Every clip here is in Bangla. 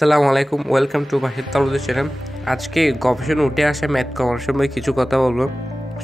আসসালামু আলাইকুম ওয়েলকাম টু বাহির তালুদের চ্যানেল আজকে গবেষণা উঠে আসে ম্যাথ কমার সময় কিছু কথা বলব।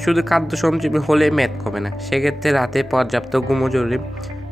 শুধু খাদ্য সঞ্জীবী হলে ম্যাথ কমে না, সেক্ষেত্রে রাতে পর্যাপ্ত ঘুমও জরুরি।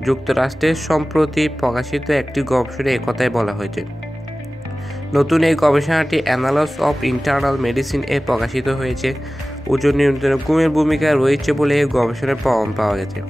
যুক্তরাষ্ট্রের সম্প্রতি প্রকাশিত একটি গবেষণায় একথাই বলা হয়েছে। নতুন এই গবেষণাটি অ্যানালস অফ ইন্টারনাল মেডিসিন এ প্রকাশিত হয়েছে। ওজন নিয়ন্ত্রণে ঘুমের ভূমিকা রয়েছে বলে এই গবেষণায় প্রমাণ পাওয়া গেছে।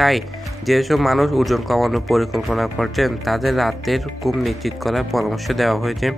তাই যেসব মানুষ ওজন কমানোর পরিকল্পনা করছেন, তাদের রাতের ঘুম নিশ্চিত করার পরামর্শ দেওয়া হয়েছে।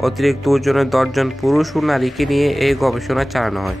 অতিরিক্ত ওজনের দশজন পুরুষ ও নারীকে নিয়ে এই গবেষণা চালানো হয়।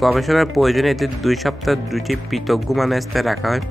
গবেষণার প্রয়োজনে এদের দুই সপ্তাহ দুইটি পৃথক ঘুমানোর রাখা হয়।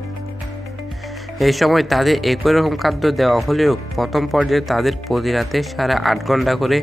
এই সময় তাদের একই রকম খাদ্য দেওয়া হলেও প্রথম পর্যায়ে তাদের প্রতি রাতে সাড়ে আট ঘণ্টা করে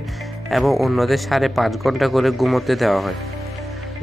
এবং অন্যদের সাড়ে পাঁচ ঘণ্টা করে ঘুমোতে দেওয়া হয়।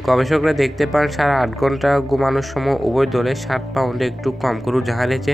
গবেষকরা দেখতে পান, সাড়ে আট ঘণ্টা ঘুমানোর সময় উভয় দলে ষাট পাউন্ডে একটু কম করু জাহারেছে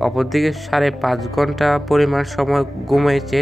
অপরদিকে সাড়ে পাঁচ ঘণ্টা পরিমাণ সময় ঘুমিয়েছে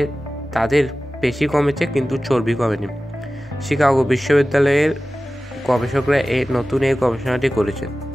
তাদের পেশি কমেছে কিন্তু চর্বি কমেনি। শিকাগো বিশ্ববিদ্যালয়ের গবেষকরা এই নতুন এই গবেষণাটি করেছেন।